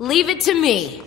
Leave it to me.